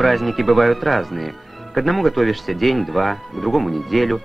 праздники бывают разные. К одному готовишься день-два, к другому неделю,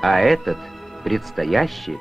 а этот, предстоящий,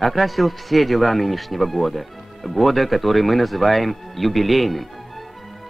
окрасил все дела нынешнего года, года, который мы называем юбилейным.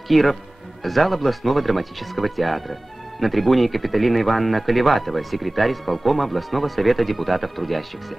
Киров, зал областного драматического театра. На трибуне Капиталина Ивановна Колеватова, секретарь исполкома областного совета депутатов трудящихся.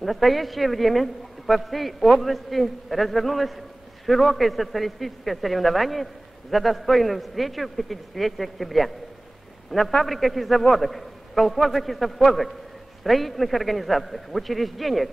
В настоящее время по всей области развернулось широкое социалистическое соревнование за достойную встречу 50-летия октября. На фабриках и заводах, в колхозах и совхозах, в строительных организациях, в учреждениях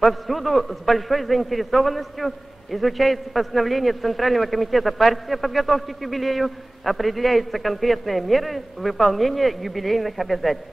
повсюду с большой заинтересованностью изучается постановление Центрального комитета партии о подготовке к юбилею, определяются конкретные меры выполнения юбилейных обязательств.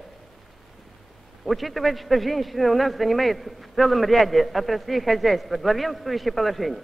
Учитывая, что женщины у нас занимают в целом ряде отраслей хозяйства главенствующее положение,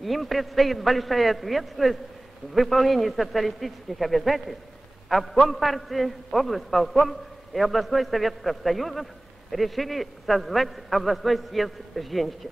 им предстоит большая ответственность в выполнении социалистических обязательств, а в Компартии, область полком и областной совет профсоюзов решили созвать областной съезд женщин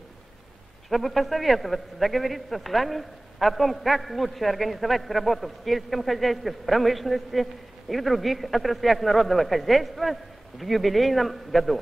чтобы посоветоваться, договориться с вами о том, как лучше организовать работу в сельском хозяйстве, в промышленности и в других отраслях народного хозяйства в юбилейном году.